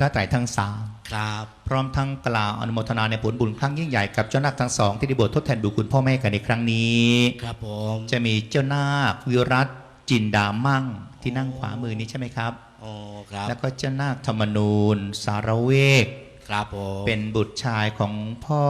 พระไตรทั้งสามครับพร้อมทั้งกล่าวอนุโมทนาในผลบุญครั้งยิ่งใหญ่กับเจ้านาคทั้งสองที่ได้บวชทดแทนบุญคุณพ่อแม่กันในครั้งนี้ ครับผมจะมีเจ้านาควิรัตจินดามั่งที่นั่งขวามือนี้ใช่ไหมครับโอ้ครับ แล้วก็เจ้านาคธรรมนูญ สารเวกครับผมเป็นบุตรชายของพ่อ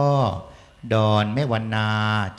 ดอนแม่วันนา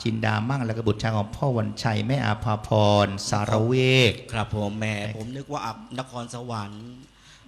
จินดามั่งแล้วก็บุตรชายของพ่อวันชัยแม่อาภาพรสารเวก ครับผมแหม่ผมนึกว่าอับนครสวรรค์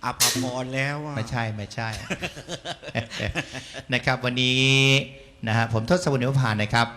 อภพรแล้วอะ ไม่ใช่ไม่ใช่ นะครับ วันนี้นะฮะผมทศวรรณนิพพานนะครับ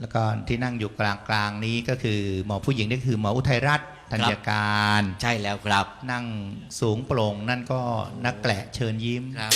แล้วก็ที่นั่งอยู่กลางกลางๆนี้ก็คือหมอผู้หญิงนี่คือหมออุทัยรัตน์ธัญการ ใช่แล้วครับ นั่งสูงโปร่งนั่นก็นักแกละเชิญยิ้มครับ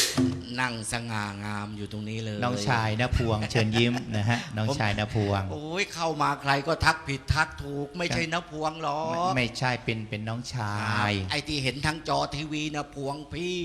นั่งสง่างามอยู่ตรงนี้เลยน้องชายนพวงเชิญยิ้มนะฮะน้องชายนพวงโอ้ยเข้ามาใครก็ทักผิดทักถูก ไม่ใช่นะพวงหรอไม่กไม่ใช่เป็นเป็นน้องชาครับยไอ้ที่เห็นทั้งจอทีวีนะพวงพี่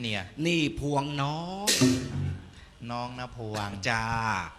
เนี่ยนี่พวงน้อง น้องนพวงจ้า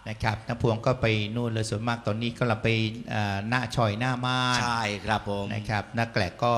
นะครับนพวงก็ไปนู่นเลยส่วนมากตอนนี้ก็เราไปเอ่อหน้าชอยหน้าม่านใช่ครับผมนะครับนักแกละก็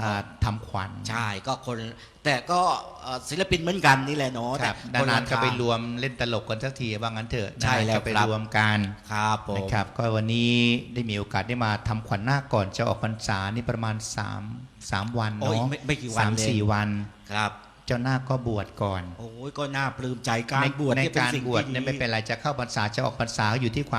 อ่าทำขวัญใช่ก็คนแต่ก็เอ่อศิลปินเหมือนกันนี่แหละเนาะครับแต่คนนาละนๆก็ไปทางรวมเล่นตลกกันสักทีว่างั้นเถอะนะใช่แล้วก็ไปครับรวมกันครับผมนะครับ ก็วันนี้ได้มีโอกาสได้มาทำขวัญหน้าคก่อนจะออกพรรษานี่ประมาณ3 3วันโอ้ยเนาะไม่ไม่กี่วันสามเลยสี่วันครับ เจ้าหน้าคก็บวชก่อนโอ้ยก็น่าปลื้มใจการในบวชในนี่เป็นการสิ่งบวชที่เนี่ยดีไม่เป็นไรจะเข้าพรรษาจะออกพรรษาอยู่ที่คว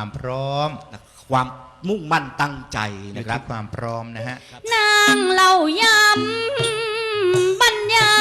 ามพร้อม ความมุ่งมั่นตั้งใจอยู่นะครับที่ความพร้อมนะฮะนางเล่ายำบรรยา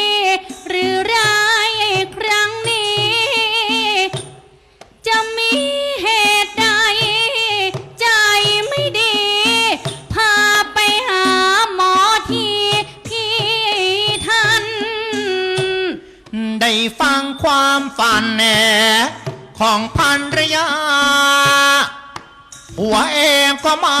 มา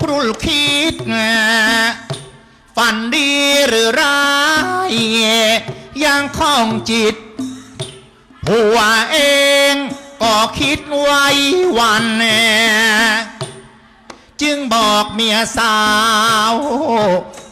พรุลคิดแหนฝันดีหรือร้ายยังคล่องจิต หัวเองก็คิดไว้วันแหนจึงบอกเมียสาว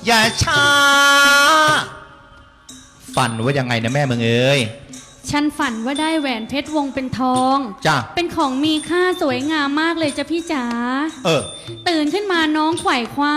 อย่าช้า ฝันว่ายังไงนะแม่มึงเอ้ย ฉันฝันว่าได้แหวนเพชรวงเป็นทอง จ้ะ เป็นของมีค่าสวยงามมากเลยจ้ะพี่จ๋า เออตื่นขึ้นมาน้องไขว่คว้า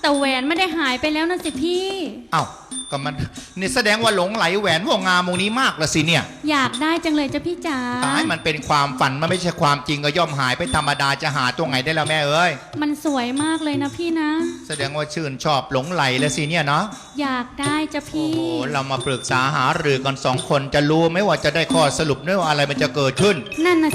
แต่แหวนไม่ได้หายไปแล้วนะสิพี่ เอ้า ก็มันนี่แสดงว่าหลงไหลแหวนวงงามวงนี้มากละสิเนี่ย อยากได้จังเลยจ้ะพี่จ๋าตายมันเป็นความฝันมันไม่ใช่ความจริงก็ย่อมหายไปธรรมดาจะหาตัวไงได้แล้วแม่เอ้ยมันสวยมากเลยนะพี่นะ แสดงว่าชื่นชอบหลงไหลละสิเนี่ยเนาะอยากได้จ้ะโอ้พี่โหเรามาปรึกษาหารือกันสองคนจะรู้ไหมว่าจะได้ข้อสรุปด้วยว่าอะไรมันจะเกิดขึ้น นั่นน่ะ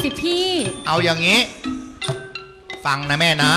สิพี่ เอาอย่างนี้ ฟังนะแม่นะ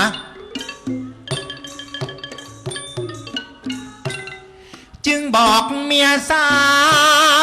จึงบอกเมียสา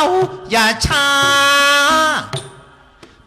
ว อย่าช้า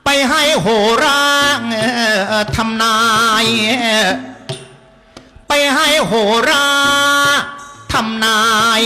ไปให้โหราทำนาย ไปให้โหราทำนาย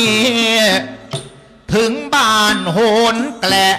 ถึงบ้านโหนแกละ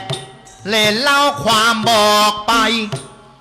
เล่นเล่าความบอกไป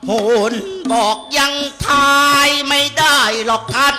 โหนบอกยังทายไม่ได้หรอกท่าน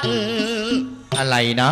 อะไรนะ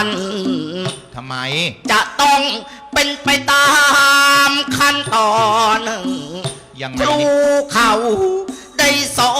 ท่านทำไม จะต้องเป็นไปตามขั้นตอนยังไงครูนี่เขาได้สอ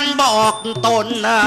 นบอกตนนะ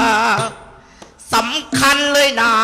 สำคัญเลยนะ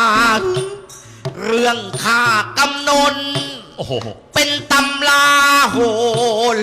เรื่องค่ากำนน โอ้โห เป็นตำลาโหน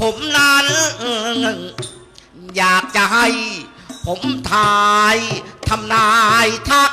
ผมนั้น อยากจะให้ ผมทายทำนายทัก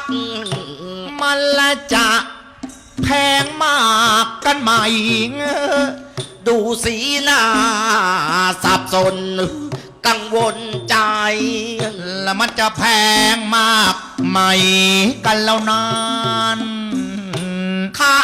มันละจะแพงมากกันไหมดูสีหน้าสับสน กังวลใจ แล้วมันจะแพงมากไหมกันแล้วนานค่า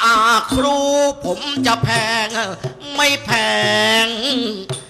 ครูผมจะแพงไม่แพง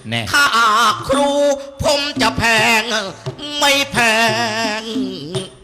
แน่ค่าครูผมจะแพงไม่แพง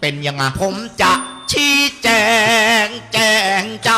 เป็นยังไงผมจะชี้แจงแจงใจ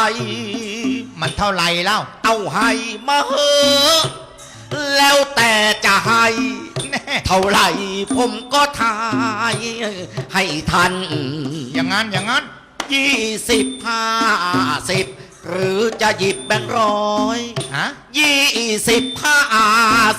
มันเท่าไหรเล่าเอาให้มาเหอะแล้วแต่จะให้แเท่าไหร่ผมก็ทาย ให้ทัน อย่างนั้นอย่างนั้นยี่สิบห้าสิบหรือจะหยิบแบงค์ร้อยฮะยี่สิบห้า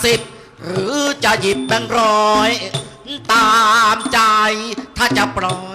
สิบหรือจะหยิบแบงค์ร้อย ตามใจถ้าจะปล่อย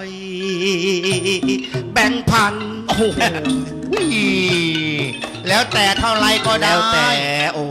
แบงค์พันโอ้โหแล้วแต่เท่าไรก็ได้แล้วแต่โอ้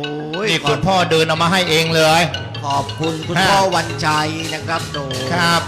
ยนี่ขคุอบณพ่อเดินเอามาให้เองเลย ขอบคุณคุณฮะพ่อวันชัยนะครับโดครับ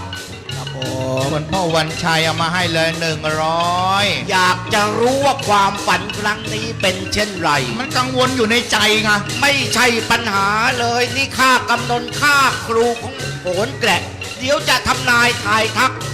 ครับผมคุณพ่อวันชัยเอามาให้เลยหนึ่งร้อยอยากจะรู้ว่าความฝันครั้งนี้เป็นเช่นไร มันกังวลอยู่ในใจไงไม่ใช่ปัญหาเลย นี่ค่ากำนนค่าครูของโหนแกละเดี๋ยวจะทำนายทายทักอะ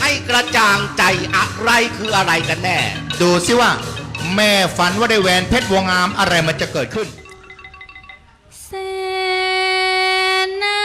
ให้กระจ่างใจอะไรคืออะไรกันแน่ ดูสิว่า แม่ฝันว่าได้แหวนเพชรวงงามอะไรมันจะเกิดขึ้นแสนนา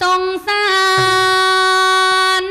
สงสาร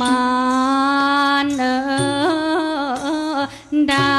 มานเออดา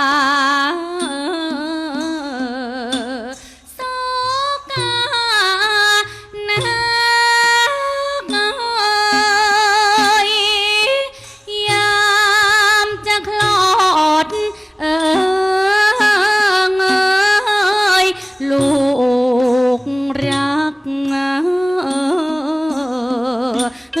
เอ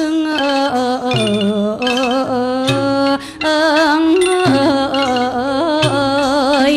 อ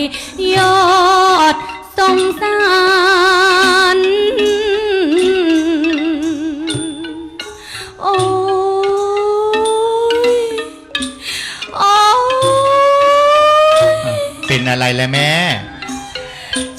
ยอดสงสารโอ้ยโอ้ยเป็นอะไรเลยแม่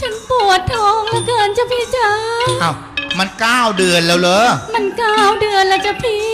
ฉันปวดท้องเหลือเกินจ้ะพี่จ๋าเอ้า มันเก้าเดือนแล้วเหรอ มันเก้าเดือนแล้วจ้ะพี่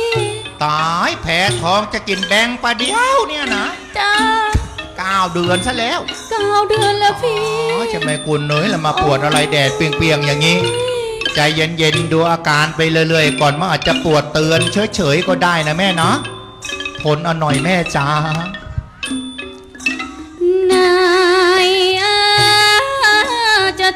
ตายแผลท้องจะกินแบงค์ปลาเดียวเนี่ยนะจ้าเก้าเดือนซะแล้วเก้าเดือนแล้วพี่ อ๋อจะไม่กุนเนยแล้วมาปวดอะไรแดดเปรียงๆอย่างนี้ ใจเย็นๆดูอาการไปเรื่อยๆ ก่อนมันอาจจะปวดเตือนเฉยๆก็ได้นะแม่เนาะทนเอาหน่อยแม่จ้า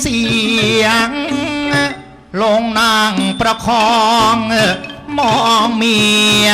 เสียง ลงนางประคองมองเมีย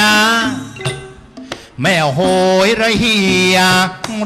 แม่โหยระเหีย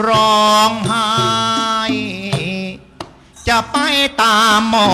ร้องไห้จะไปตามหมอ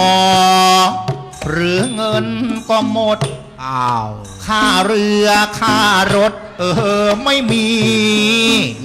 หรือเงินก็หมดอ้าว ค่าเรือค่ารถ เออไม่มี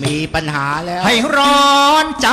มีปัญหาแล้ว ให้ร้อนใจ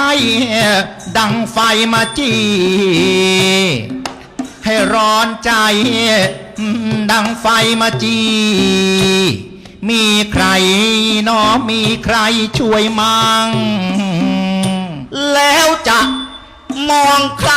ดังไฟมาจีให้ร้อนใจ ดังไฟมาจีมีใครหนอมีใครช่วยมังแล้วจะมองใคร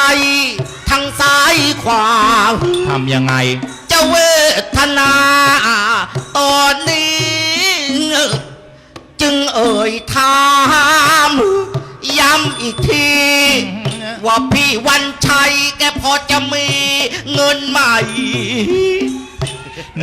ทางซ้ายขวาทำยังไง จะเวทนาตอนนี้ จึงเอ่ยถามย้ำอีกที ว่าพี่วันชัยแกพอจะมีเงินใหม่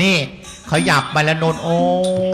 นี่ ขยับมาแล้วนนโอ้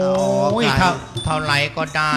อ๋อยเท่าเท่าไหรก็ได้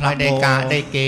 ไม่ได้กะได้เก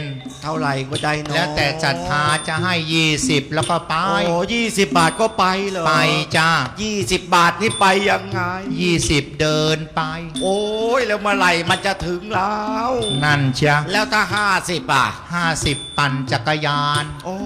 ณฑ์ เท่าไหร่ก็ได้เนอะแล้วแต่ศรัทธาจะให้ยี่สิบแล้วก็ไป โอ้ยี่สิบบาทก็ไปเหรอไปจ้ายี่สิบบาทนี่ไปยังไงยี่สิบเดินไป โอ้ยแล้วเมื่อไหร่มันจะถึงแล้วนั่นเชียแล้วถ้าห้าสิบอะห้าสิบปั่นจักรยาน โอ้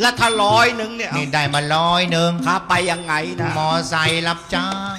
แล้วถ้าร้อยหนึ่งเนี่ยนี่ได้มาร้อยหนึ่งขาไปยังไงนะมอไซค์รับจ้าง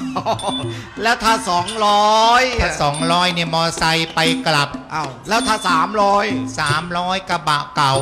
แล้วถ้าสองร้อยถ้าสองร้อยเนี่ยมอไซค์ไปกลับอ้าวแล้วถ้าสามร้อยสามร้อยกระบะเก่า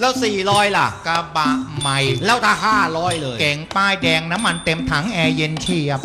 แล้วสี่ร้อยล่ะกระบะใหม่ แล้วถ้าห้าร้อยเลย เก่งป้ายแดงน้ำมันเต็มถังแอร์เย็นเฉียบ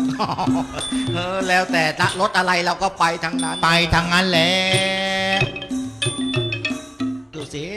เออแล้วแต่ละรถอะไรเราก็ไปทั้งนั้น ไปทางนั้นแหละ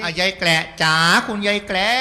ดูสิอายายแกละจ๋าคุณยายแกละ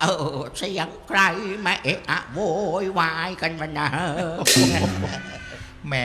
เออเสียงใครมาเอะอะโวยวายกันมานะแหม่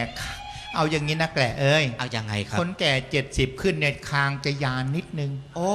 เอาอย่างนี้นะแกละเอ้ยเอายังไงครับ คนแก่เจ็ดสิบขึ้นเนี่ยคางจะยานนิดนึง โอ้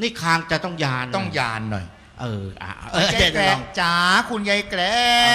นี่คางจะต้องยานต้องยานหน่อย เอออะเออยายเดี๋ยวแกลละองจ๋าคุณยายแกละเอ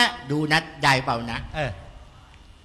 อดูดูนะได้เปล่านะเออ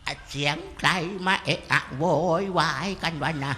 อะเสียงใครมาเอะอะโวยวายกันวะนะ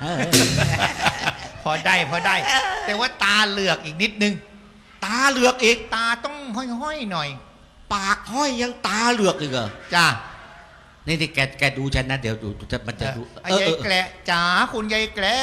พอได้พอได้ แต่ว่าตาเหลือกอีกนิดนึง ตาเหลือกอีกตาต้องห้อยๆหน่อย ปากห้อยยังตาเหลือกอีกเหรอจ้านี่นี่แกแกดูฉันนะเดี๋ยวดูจะมันจะดูไอ้ยายแกละจ๋าคุณยายแกละ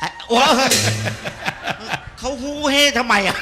เออโอ้ยเขาฮูเฮทำไมอะ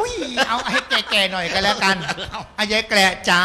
อุ้ยเอาให้แก่ๆหน่อยก็แล้วกันไอ้ยายแกละจ๋า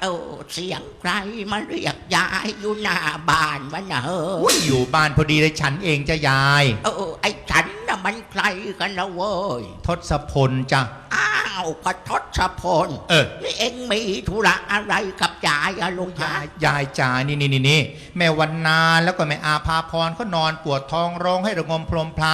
เอาเสียงใครมาเรียกยายอยู่หน้าบ้านวะนะเฮ้อุ้ยยอยู่บ้านพอดีเลยฉันเองจะยาย เออไอ้ฉันน่ะมันใครกันนะเว้ยทศพลจ้ะอ้าวพระทศพลเออ นี่เอ็งมีธุระอะไรกับยายอะลุงยาชายยยายจ๋านี่นี่นี่นี่แม่วันนาแล้วก็แม่อาภาพรเขานอนปวดท้องร้องให้ระงมพรมไพร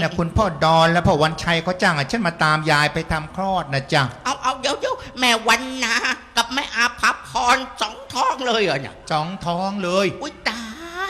นะคุณพ่อดอนและพ่อวันชัยเขาจ้างให้ฉันมาตามยายไปทำคลอดนะจ๊ะเอาเอาเดี๋ยวเดี๋ยวแม่วันนากับ แม่อาภัพพรสองท้องเลยเหรอเนี่ยจ้องท้องเลยอุ้ยตา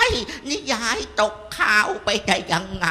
ยนี่ยายตกข่าวไปได้ยังไง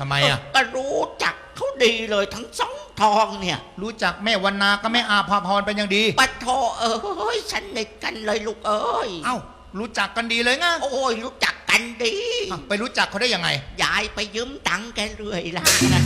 ทำไมอะ ก็รู้จักเขาดีเลยทั้งสองท้องเนี่ย รู้จักแม่วันนากับแม่อาภาพรเป็นอย่างดี ปะโทเอ้ยสนิทกันเลยลูกเอ้ยเอ้า รู้จักกันดีเลยไงโอ้ยรู้จักกันดีอะไปรู้จักเขาได้ยังไง ยายไปยืมตังค์แกเรื่อยละนะ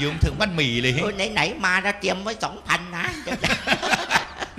ยืมถึงบ้านหมี่เลย เออไหนๆมาแล้วเตรียมไว้สองพันนะเดี๋ยวจะ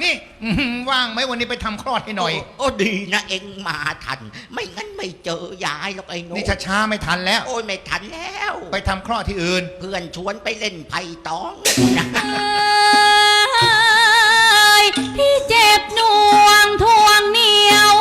นี่อื้อหือว่างไหมวันนี้ไปทำคลอดให้หน่อย โอ้ดีนะเอ็งมาทัน ไม่งั้นไม่เจอยายหรอกไอ้หนูนี่ช้าๆไม่ทันแล้ว โอ้ยไม่ทันแล้ว ไปทำคลอดที่อื่น เพื่อนชวนไปเล่นไพ่ตองนะเอ้ยพี่เจ็บหน่วงทวงเหนียว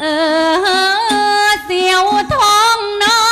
เออเสียวท้องน้อ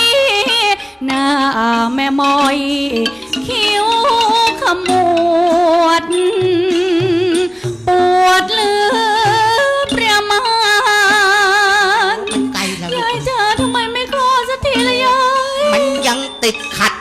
ย หน้าแม่มอย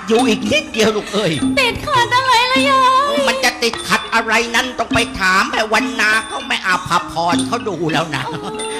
อยู่อีกนิดเดียวลูกเอ้ยติดขัดอะไรละยายมันจะติดขัดอะไรนั้นต้องไปถามแม่วันนาเขาแม่อาภาพรเขาดูแล้วนะ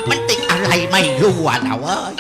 มันติดอะไรไม่รู้อะนะเว้ย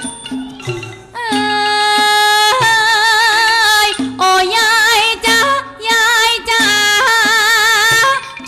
เอ้ยโอ้ยายจ้ายายจ้า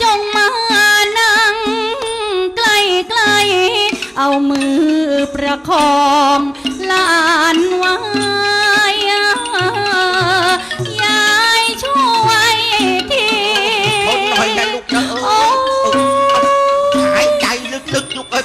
จงมานั่งใกล้ใกล้ๆเอามือประคองหลานไว้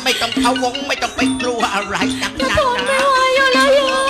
ไม่ต้องพะวงไม่ต้องไปกลัวอะไรทั้งจะนั้นทนไม่นะไหวอยู่แล้วยาย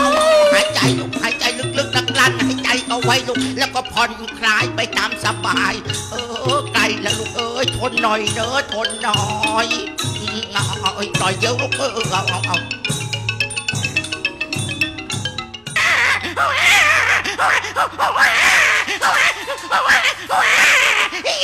หายใจลูกหายใจลึกๆดังๆหายใจเอาไว้ลูกแล้วก็ผ่อนคลายไปตามสบาย เออไกลแล้วลูกเอ้ยทนหน่อยเนอะทนหน่อยอืมเอาเอาเอาต่อยเยอะลูกเออเออเอาเอาเอา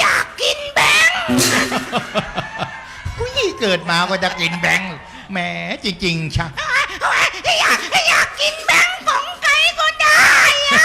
อยากกินแบงค์ผู้ย เกิดมาก็จะกินแบงค์แหมจริงๆชะอยากอยากกินแบงค์ของใครก็ได้อะ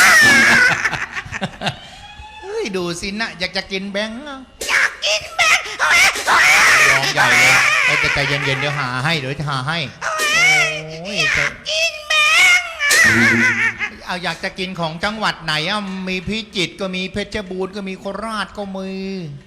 เฮ้ยดูสินะอยากจะกินแบงค์อะอยากกินแบงค์ร้องใหญ่เลยเอาแต่ใจเย็นๆเดี๋ยวหาให้เดี๋ยวจะหาให้โอ้ยใจกินแบงค์เอาอยากจะกินของจังหวัดไหนอะมีพิจิตรก็มีเพชรบูรณ์ก็มีโคราชก็มีเอางั้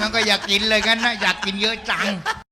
นั่นก็อยากกินเลยกันนะอยากกินเยอะจัง